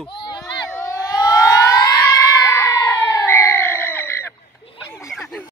Yeah.